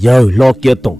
giờ lo kia tổng.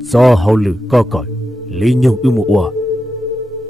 Do hậu lử co cõi lý nhung ưu mù ua.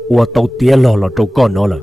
Ua tàu tía lo là trâu con nó là.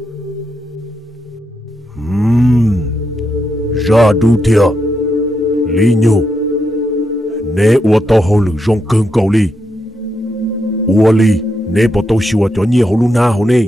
Hmm ra đu thia lý nhung nế ua tàu hậu lử rong cơn cầu li ua li nế bỏ tàu xua à cho nhiều hậu lu na hậu nê,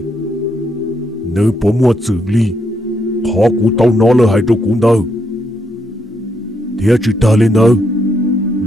nữ bỏ mua trưởng li khó cú tàu nó là hai trâu cú đâu thia chỉ ta lên đâu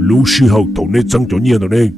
lúc xí hậu tổ nê chẳng cho nhiên rồi nê.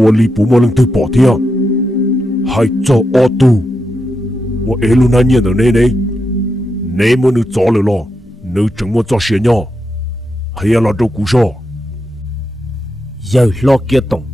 Ua lì bú mô lưng tư bỏ thịa Hai cho ô tu. Ua ế lù nà nhiên rồi nê nê. Nê mô nữ cho lửa lò Nữ chẳng mô cho xìa nhỏ Hay là đâu cú xò Giờ lo kia tổng.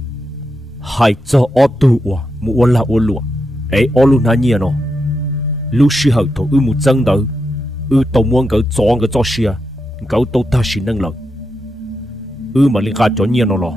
Hai cho ô tu ua. Mù ua là ua lùa. Ế ô lù nà nhiên rồi. Lúc xí hậu tổ ư mù chân đỡ. Ư tổ muôn gỡ cho ngỡ cho xìa Gỡ tổ ta xì năng lợi ư mà linh ca cho nhiên nó lo.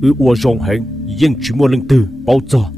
Ư ua rong hẹn nhưng chỉ muốn linh từ bao cho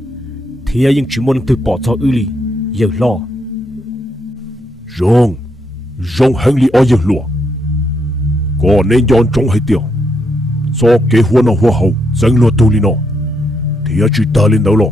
thì à, nhưng chỉ muốn linh từ bỏ cho ư li giờ lo. Rong rong hẹn li ở giờ lo có nên dọn trong hay tiêu cho kế hoa nó hoa hậu dân lo tu li nó. Thì à, chỉ ta lên đâu lo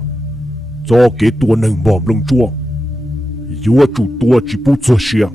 cho kế tua nâng bom lông chua. Yếu à, chủ tua chỉ bút cho xia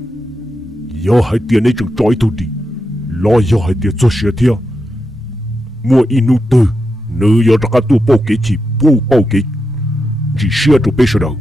yếu hai tiền ấy chẳng trói tu đi lo yo hai tiệt cho sửa thiệt mua inu tư, nữ yo ra tu bao kế chỉ bu bao kế chỉ sửa cho bê đâu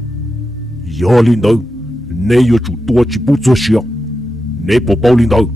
yo linh đâu nay yo chủ tua chỉ bu cho sửa. Nay bộ bao linh đâu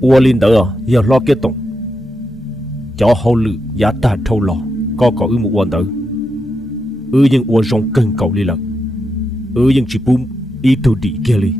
ua linh đâu à giờ lo cái tổng cho hậu lự, giá ta thâu lò, có có ư một quan đâu ư nhưng ua rong cần cầu đi lần ư nhưng chỉ bu ý tu đi kia li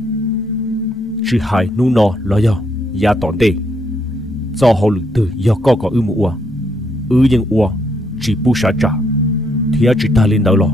chỉ hai nu nọ lo yo ya tòn tê cho họ lực từ do có có ư một ua. Ư nhưng ua, chỉ bu sa trả thì chỉ ta lên đầu lo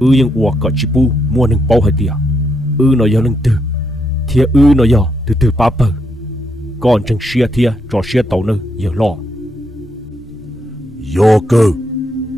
ư nhưng ua có chỉ bu, mua nâng bao hay tiệt ư nó do nâng từ. Thì ư nó do từ từ ba bờ. Còn chẳng xia thia cho xia tàu nữa giờ lo yo cơ,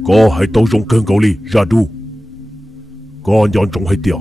có hai tàu trong cơn cầu ly ra đu. Còn dọn trong hay tiệt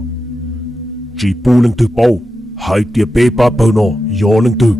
chỉ bu nâng từ bao. Hai tia Pe Pa bao nó Yo lưng tư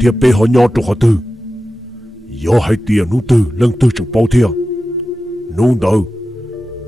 Tia Pe họ nhỏ trục họ tư Yo hai tia nụ tư lưng tư chẳng bao thia Nụ đâu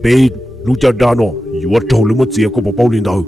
Pe nụ cha đa nó Yo trâu lưng mất dìa có bao bao lên đâu,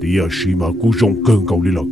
Tia xì mà cú rong cơn cầu lên lợ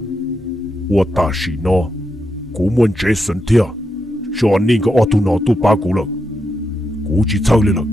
Wa ta xì nó Cú muốn chế sân thia Cho nên có ô tu nó tu ba cú lợ Cú chỉ thơ lên lợ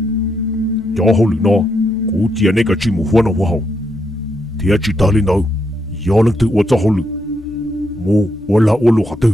Cho hô lưng nó Cú tia này cả chim mù hoa nó hoa hồng Tia chỉ ta lên nợ 要能对我做好了，我我老我录下的，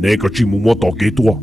那个节目我到几多，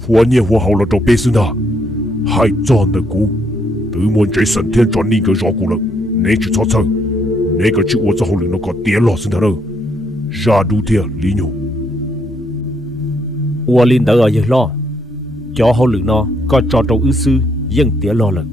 换年换好了就别生了，还赚的股，对门这身体赚你个绕股了，你去操操，那个节目做好了那个跌落身头了。ra đủ thiệt lý nhủ ua linh đỡ ở giờ lo cho hậu lực nó có cho trâu ư sư dân tía lo lần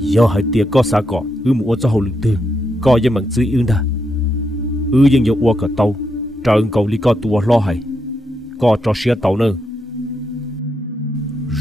do hai tía có xa cọ ư mua cho hậu lực tư có dân bằng chữ ư đà ư dân yêu ua cả tàu trả ưng cầu lý có tua lo hay có cho xe tàu nữa.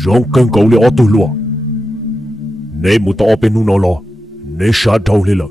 Rong cân cầu lý ô tu lùa nè mu tao bên nu nó lo nè xa đâu lý lợ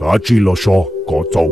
cả chi lo so có tàu,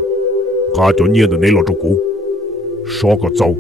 cả cho nhiên được nấy lo cho cũ. So có tàu,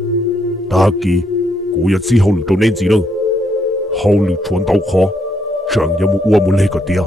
ta kỳ cũ ya chỉ hậu lực cho nên gì nữa, hậu lực chuẩn tàu khó. Chẳng ya mu ua mu lấy cái tia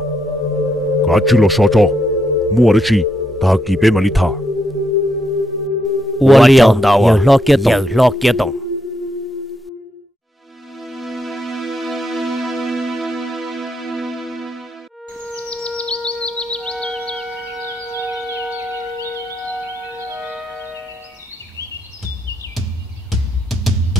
cả chi lo so cho. Mua được gì ta kỳ bên mà đi thả ua liang giờ lo kia tổng giờ lo kia tổng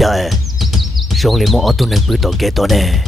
trời. Xong liền mua ô tô nên bữa tổ kế tổ nè.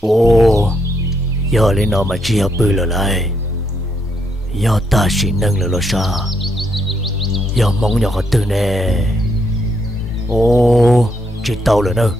Ồ, giờ lên nó mà chỉ học bự lại. Giờ ta chỉ nâng là lo xa. Giờ mong nhỏ có từ nè. Ồ chỉ tàu rồi nữa.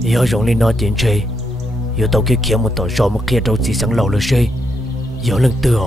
Giờ dùng lên nó tiền chơi. Giờ tàu kia kia một tổ gió một kia đâu chỉ sáng lâu rồi chơi. Giờ lần từ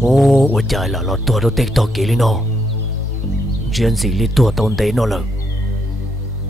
ô, ôi trời là lo tua đâu tết to kia lên nó chuyện gì li tua tôn tế nó lần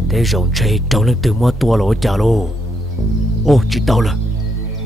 thế rồng chơi trong lưng từ mua tua lỗ trả lô ô chỉ tao là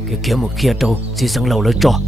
cái kia một kia đâu chỉ sáng lâu lấy cho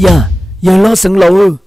呀，又攞成路，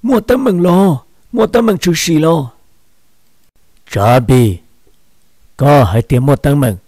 莫得问咯，莫得问出事咯。查比，个系点莫得问？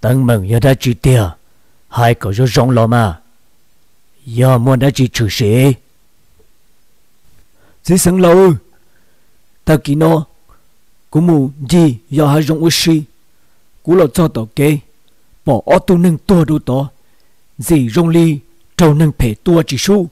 等问有得住啲，系个咗中咯嘛？有莫得住出事？只成路，ta kỳ nó, cú mù gì giờ hai rong ushi, cú lo cho tàu kế, bỏ ô tô nâng tua đủ to, gì rong ly trâu nâng phê tua chỉ su.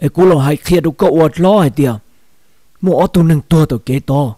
Ai cú lo hai kia đâu có ọt lo hai tiệt mua tu nâng tua tàu kế to.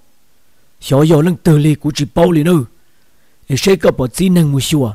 Xó giờ nâng từ li cú chỉ bao li nữa ai sẽ có bỏ chỉ nâng mua xua.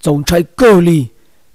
Trông trái cơ li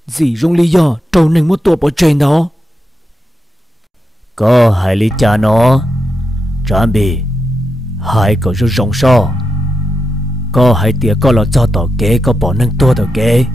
gì rong li giờ trâu nâng mua tua bỏ trên đó có hai li cha nó. Trang bị hai có rong rong so. Có hai tiệt có lo cho tàu kế, có bỏ nâng tua tàu kế.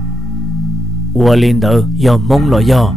我领导要懵了要，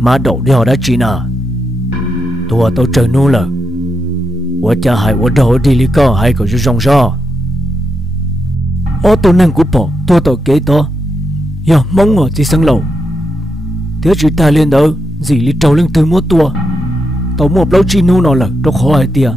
马đầu đeo đã chỉ nà. Tua tao chờ nu了，我家还我đầu đi lý có hay có rong so. Ô tô năng của bỏ tua tao kế to, ya mong ở chỉ sang lầu. Thế chỉ ta lên đó, gì lý trâu lên từ mua tua. Tao mua lâu chi nu nó là đâu khó ai tia.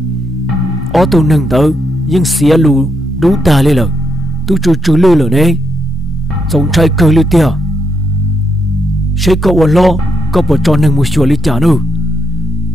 Ô tô năng tao, nhưng xía lù đủ ta lên là, tôi chú chú lưu là này. Giống trai cơ lưu tia sẽ có ở lo có bỏ cho nên một chùa lý trả nữa.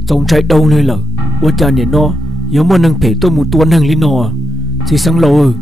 Trong trái đâu nơi là ở cha nè nó nhớ mà năng thể tôi một tuần hàng lý nó chỉ à. sáng lâu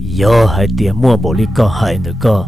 giờ hai tiền mua bộ lý có hai nữa cơ.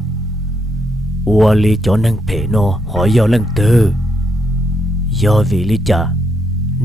Ở lý cho năng thể nó hỏi giờ lần tư. Giờ vì lý trả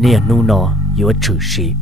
nè nu nó giờ trừ sĩ.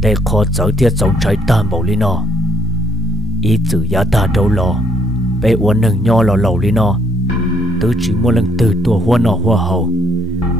Để khó 走贴 trong trái ta bộ lý nó ý chữ giá ta đâu lo bé uốn nâng nho lò lầu li nó. Tứ chỉ mua lần từ tua hoa nọ hoa hậu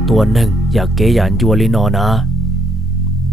tua nâng và kế dàn chua li nó nà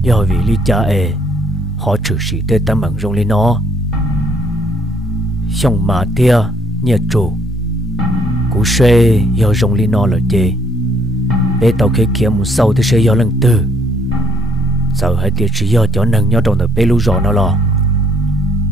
do vì li cha ê, họ trừ sĩ tê tâm bằng rong li nó. Xong mà tia nhẹ chủ cú xe do rong li nó là chê. Bé tàu kế kia một sau thì xe do lần tư sợ hai tia chỉ do cho nâng nhau trong tờ bé lũ rõ nó lò.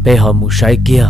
Bé họ một sai kia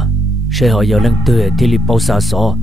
sẽ họ giờ lần tư thì li bao xa xó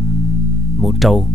một trâu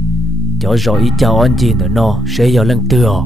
cho rõ ý chào anh chị nữa nó sẽ giờ lần tư à?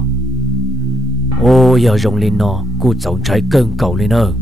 Ô giờ rồng lên nó cụ chồng trái cơn cầu lên nữa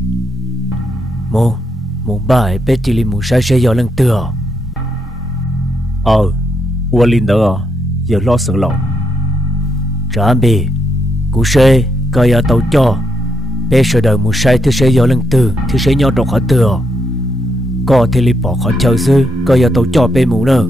mô mô bài bé chỉ li mù sai sẽ giờ lần tư à? Ờ ua linh đó giờ lo sợ lòng. Trả bì cụ sẽ coi ở tàu cho. Bé sợ đời mù sai thì sẽ giờ lần tư thì sẽ nhau đọc khỏi tư à có thể lý bỏ khỏi chờ sư có giờ tàu cho bê mù nơ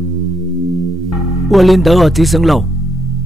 ua lên đỡ ở tí sân lầu,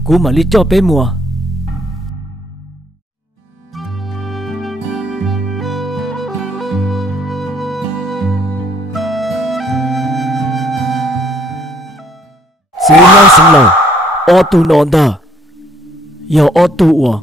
cú mà lý cho bê mùa sư à. ngang sướng lầu ô tu nón ta giờ ô tu ua,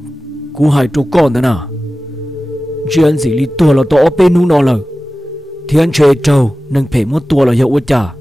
cú hai chú con đó nà chuyện gì lý tua là tao ô bê nu nó lời thiên chế trâu nâng phải một tua là hiệu trả,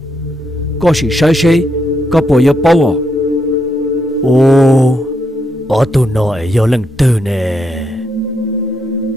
có sự sai sai có bộ hiệu bao à ô ở tù nội hiệu lần tư nè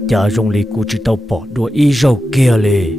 cha rong lì cụ chỉ tàu bỏ đùa y rau kia lì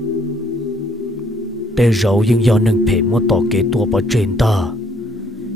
tê rau nhưng do nâng phải mua tỏ kế tua bỏ trên ta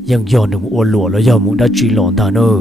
nhưng do nâng ô lụa là do muốn đã chỉ lòn ta nữa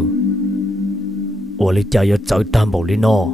ô lì cha yêu cháu tam bảo lì nó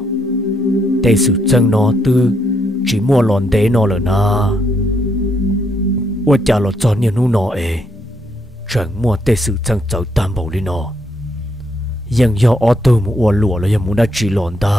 tê sự chân nó tư chỉ mua lòn tế nó là na 我家了早年努诺诶，整莫得事正走担保哩诺，ยัง要ออตัวมัวหลัวแล้วยังมุนได้จีหลอนตา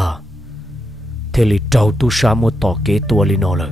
เทลิเจ้าตุชามัวต่อเกตัวลินอเลย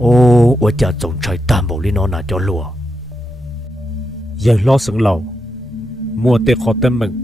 โอ้ว่าจะจงใจตามบอกลินอน่าจะหลัว giờ lo sừng lầu mua tê khó tâm mừng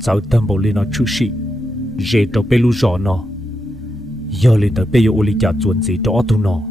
cháu tâm bộ lên nó chú sĩ dễ cho bê lu rõ nó giờ lên tới bây giờ uli chả chuẩn gì cho tu nó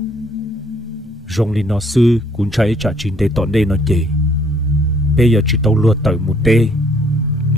rong lên nó sư cũng chạy chả chín tê tọn đây nó chê bây giờ chỉ tàu lừa tới một tê.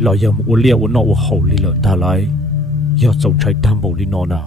Lo giờ một uli của nó hậu li lợn ta lại. Giờ sống chạy tham bộ lên nó nà.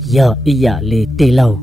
Giờ ý giờ lì tê lâu.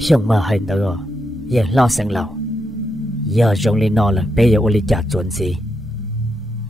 Xong mà hay nữa giờ lo sang lâu, giờ rong lên nó là bây giờ uli chả chuẩn gì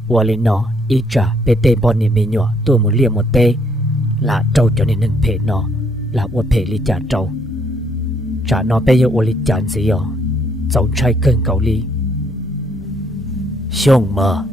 uli nó ít trả bê tê bọn này mình nhỏ tôi muốn liệm một tê là trâu cho nên nâng phê nó là ô phê lý trả trâu. Trả nó bây giờ ô lý trả gì ạ, giống trai cân cầu lý. Xong mà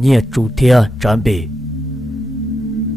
nhẹ chủ thia chuẩn bị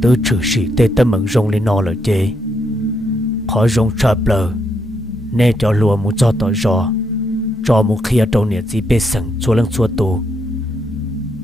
tứ trừ sĩ tê tâm mừng rong lên nó là chê. Khỏi rong chập lờ nè cho lùa một cho tỏ giò cho một khi trâu nè gì bê sẵn chua lăng chua tù.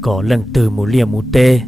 Có lần từ một lia một tê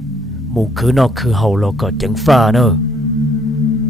mù khứ nó khứ hầu lo cả chẳng pha nữa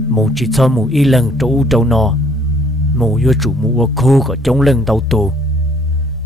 mù chỉ cho mù y lần trâu trâu nó mù yêu chủ ở khô cả chống lần đầu tù.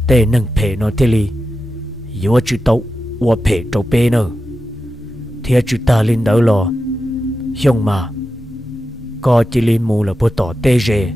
Tê nâng phê nó thế li. Yêu chữ tàu ua phê trâu bê nữa thế chữ ta lên đỡ lo. Hiong mà có chỉ li mù là bố tỏ tê rề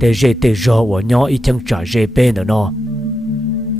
tê rê tê rò của nhỏ y chẳng trả rê bê nữa nó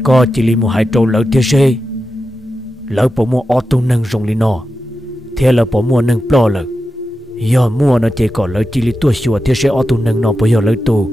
có chỉ li mù hai trâu lỡ thế rê lỡ bỏ mua ô tô nâng rong li nó thế lỡ bỏ mua nâng plo lỡ giờ mua nó chỉ có lỡ chỉ li tua xua, thế sẽ ô tô nâng nó bây giờ lỡ tu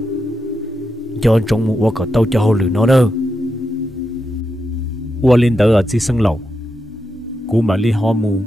giờ trong mua có tàu cho hồ lử nó đâu. Ua lên đỡ ở dưới sân lầu. Cú mà li ho mù.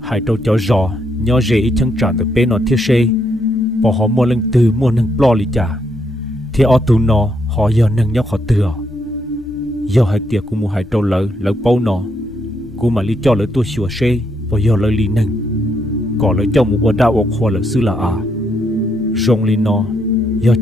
Hai tàu cho giò, nhỏ dễ ít chẳng trả được bê nó thế rê bỏ họ mua lần từ mua nâng plo lý chả thế ở tù nó, họ giờ nâng nhóc họ tựa. Giờ hai tiệc của mua hai trâu lỡ lỡ bao nó cú mà li cho lỡ tôi xua xe và giờ lỡ li nâng có lỡ cho một quả đau ốc hoa lỡ sư là à. Rong li nó giờ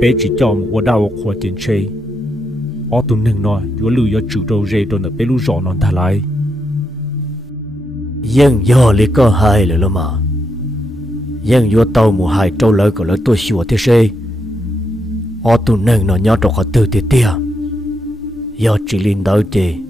bé chỉ cho một quả đau ốc hoa trên xe ở tù nâng nó vừa lưu giờ chịu trâu rê rồi nó bé lưu rõ nó thả lại dân do li có hai rồi mà dân vô tàu mùa hai trâu lỡ có lỡ tôi xua thế xe ở tù nâng nó nhớ trọc họ từ tiệt tiệt giờ chỉ linh đỡ chê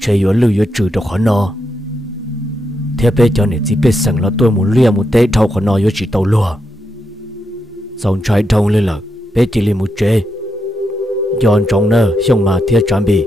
chơi vô lưu vô trừ cho họ nó thế bé cho nên chỉ biết rằng là tôi muốn lia một tế thâu họ nó vô chỉ tàu lùa. Xong trái thông lên là bé chỉ li một chế dọn trong nơ, xong mà thiết chuẩn bị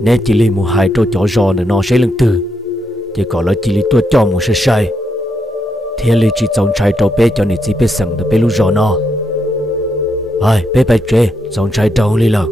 nên chỉ li một hai trâu chó giò nữa nó sẽ lưng từ chỉ có là chỉ li tôi cho một sẽ sai thế lý chỉ xong trái trâu bé cho nên chỉ biết rằng là bé lưu giò nó ai bé bé chế xong trái trâu lên là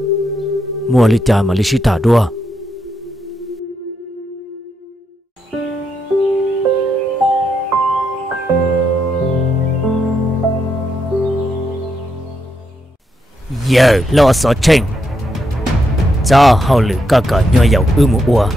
mua lý cha mà lý sĩ tả đua. Giờ lo sợ chênh cho hậu lử cả cả nhỏ dầu ư một ua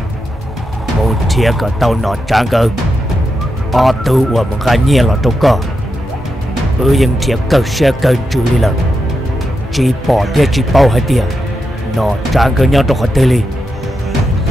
một thiệt cả tàu nọ trang cơ ở tu ua một cái nhẹ lo trâu cơ ư dân thiệt cơ xe cơ chú lì lần chỉ bỏ thiệt chỉ bao hai tiền nọ trang cơ nhau trong khỏi tê li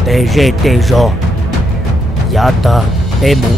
tê rê tê rô giá ta tê mũ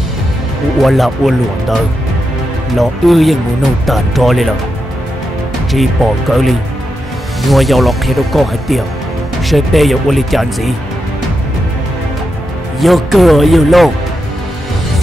ua là ua luồng tơ lo ư dân mũ nâu tàn trò li lần chỉ bỏ cỡ li nhua dầu lọt hệ đâu có hai tiền. Sẽ bê dầu ua gì? Yêu cơ yêu lâu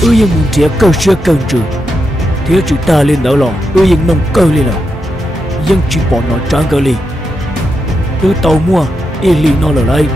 ư dân mũ cơ xe cơ trừ. Thiếu chỉ ta lên đỡ lòng ư dân nông cơ lên lần dân chỉ bỏ nó trang cơ li tôi tàu mua, y lì nó ở đây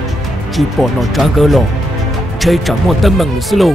chỉ bỏ nó trang cơ lò. Chơi chẳng mua tâm bằng sư lô.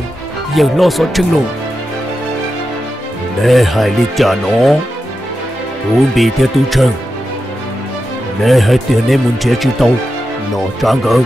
Giờ lo số chân lô. Để hai lý cha nó Cũng bị theo tu chân Nè hai tiền nè muốn chế chữ tao. Nó trang cơ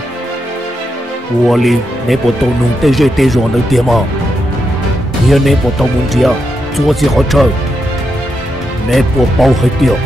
Ua li nè bộ tàu nung tê rê tê rồi nợ tiền mà. Hier nè bộ tàu muốn chế Chua gì họ chờ Nè bộ bao hai tiền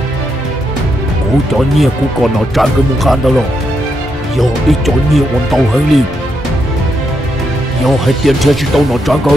cú cho nhiều cú còn nó trang cơ muốn khăn đâu rồi giờ đi cho nhiều con tao hơn đi giờ hai tiền chơi chỉ tao, nó trang cơ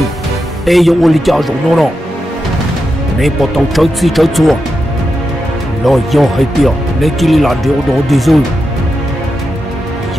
ê giờ ô li cha rồi nó nó nè bỏ tàu chơi gì chơi chua lo yo hai tia ne chỉ li lan de o do di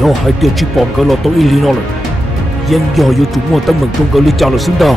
yo hai tia chỉ bom cái lo to ili nó rồi yên yo yo chủ mua tâm mừng trong cái li cha lo xứng đà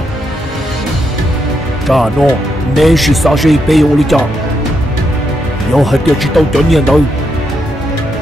cha nó ne shi sa shi pe yo li cha. Yo hai tia chỉ tao cho nhiên đâu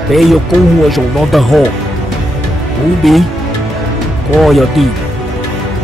pe yo cô hùa rồi nó ta hồ. Cú bi có yo ti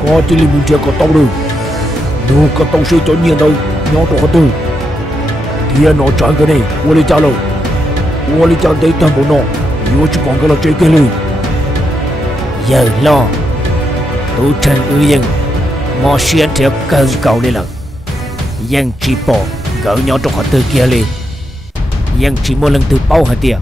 có chỉ li muốn chơi có tao rồi. Nếu có tao sẽ cho nhiên đâu nhỏ tổ có tư kia nó chọn cái này vô li chào lâu vô li chào đấy toàn bộ nó yêu chú còn cái là chơi cái lư giờ lo tu chân ư dân mò xuyên theo cơn cầu đi lần dân chỉ bỏ gỡ nhỏ trong họ từ kia liền dân chỉ mua lần từ bao hả tiền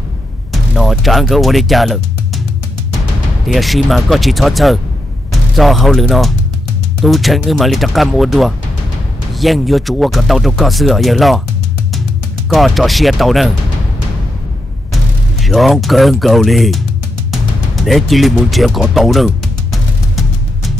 nó chọn cái ô li chào lâu thì xí mà có chỉ thoát thơ do hậu lửa nó tu chân ư mà li trắc cam ô đua dân vô chủ cả tàu trong cơ xưa giờ lo có cho xe tàu nữa Rong cơn cầu lì Để chỉ lì muốn chèo có tàu nữa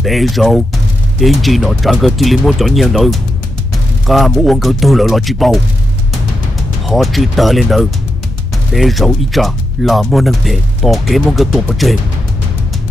Để rồi, Tiến chi nó trang cơ chỉ lì muốn chọn nhiên nữa Cả muốn uống cái tư lợi lo chi bầu Họ chỉ tờ lên nữa Để rồi ít ra là mua năng thể Tỏ kế muốn cái tù bà chê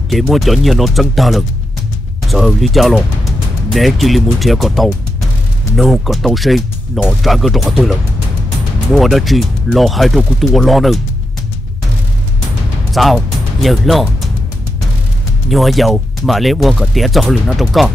Chỉ muốn chọn nhiên nó chẳng ta lần Giờ lý cha lộ Để chỉ lì muốn chèo có tàu. Nếu có tàu xe Nó chẳng có rõ tôi lần Mua đã chi, lo hai đồ của tôi lo nữa. Sao? Giờ lo. Nhua dầu, mà lấy buông cả tiền cho họ nó trong co.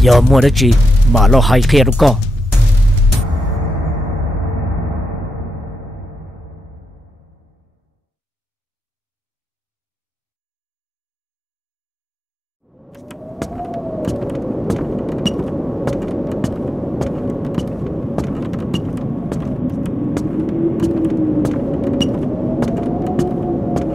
Giờ mua đó chi, mà lo hai khe trong co.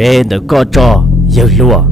trên được có cho giờ lùa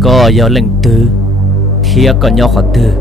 có giờ lần tư, thia có nhỏ khó tư,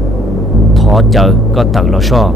thọ chờ có tận lò so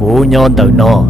cú nhon từ nó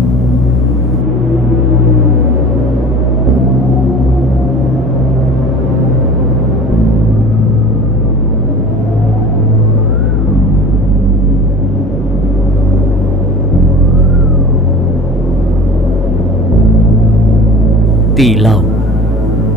tỷ lâu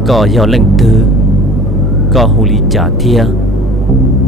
có do lần tư có hồ lý trả thia,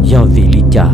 do vì lý trả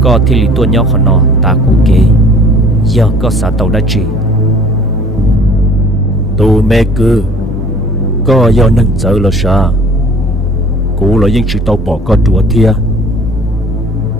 có thì lý tuôn nhau khó nó ta cũng kế, do có xã tàu đã trị tu mê cư, có do nâng chờ là xa cũ là những sự tàu bỏ có chùa thia,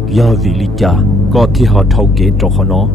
do vì lý trả có thì họ thâu kế cho họ nó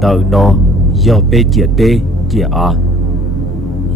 đời nó do bê chia tê chia a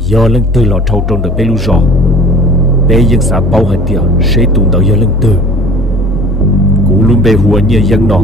do lần tư lọ trâu trong được bê lưu rõ bê dân xã bao hành tiệt sẽ tụng đạo do lần tư. Cụ luôn bê hùa nhờ dân nọ.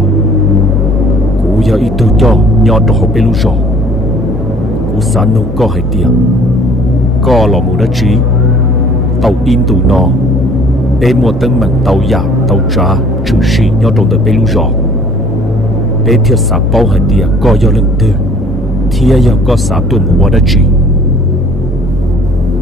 Cụ do y tư cho nhỏ trò họ bê lưu rõ cụ xã nông có hay tiệt có lọ mù đất trí. Tàu in tụ nọ bê mua tân mạng tàu giả, tàu trà trừ sĩ nhau trong được bê lưu rõ bê thiệt xã bao hành địa có do lần tư. Thiệt giờ có xã tuần mua đất trí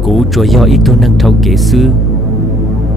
cú chúa do ít tôi năng thâu kế sư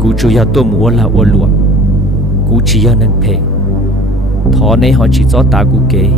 cú chúa do tôi mua là ô lụa. Cú chỉ do năng phê thọ này họ chỉ cho ta cú kế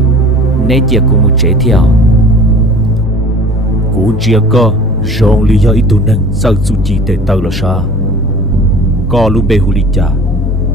nên chỉ cú một chế theo. Cú chỉ có rong lý do ít tôi năng sao chú chỉ để tàu là sao có luôn bê hù lý cha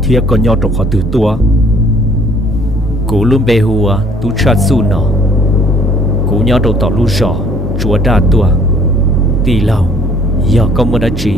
thiệt có nhau trong họ từ tua. Cú luôn bê hù à tu chát su nó cú nhau đầu tỏ lu rõ chúa đa tua. Tì lâu giờ có một đã chỉ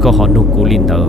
có họ nụ cú linh tờ.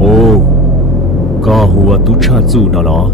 Ô có hùa tu cha chú nó đó.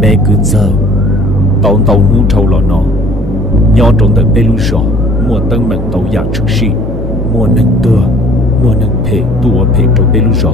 Mẹ cứ giờ, tàu tàu nu thâu lọ nó nhau trong đời bê lu rõ mua tân mệnh tàu giả trực sĩ. Mua nâng tưa mua nâng phê tua phê trong bê lu rõ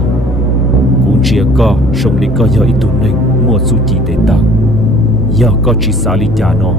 cũng chỉ có sông lý có do ít tu nâng mua su chỉ để tặng giờ có chỉ xả lý cha nó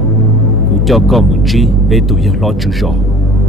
cũng cho con muốn chi bê tu giờ lo chữ rõ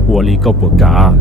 hùa lý có cả.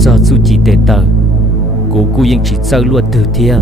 Cho chỉ luôn thia.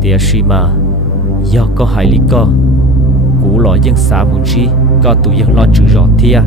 Tia do có lý co. Lo chi lo chữ rõ thia.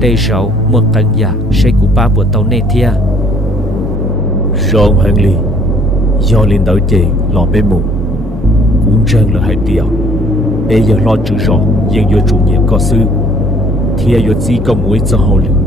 Tê rau một căn nhà, sẽ cú ba bữa tàu nê thia. Rong hàng ly, do lên đỡ chê lo bê mù. Cũng trang là hai tiêu bây giờ lo chữ rõ, dân vô chủ nhiệm có sư thia vô chỉ có mỗi cho hậu lượng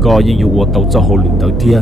có yên vô tàu cho hậu lượng đỡ thia.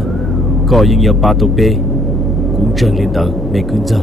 Có yên vô ba tàu bê cũng trang lên đỡ mẹ cưng giờ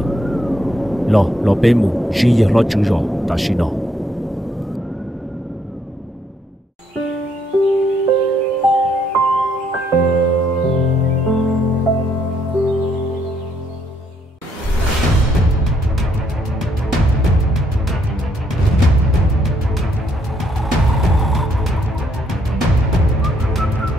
lo lo bé mù chỉ giờ lo chữ rõ ta xin nó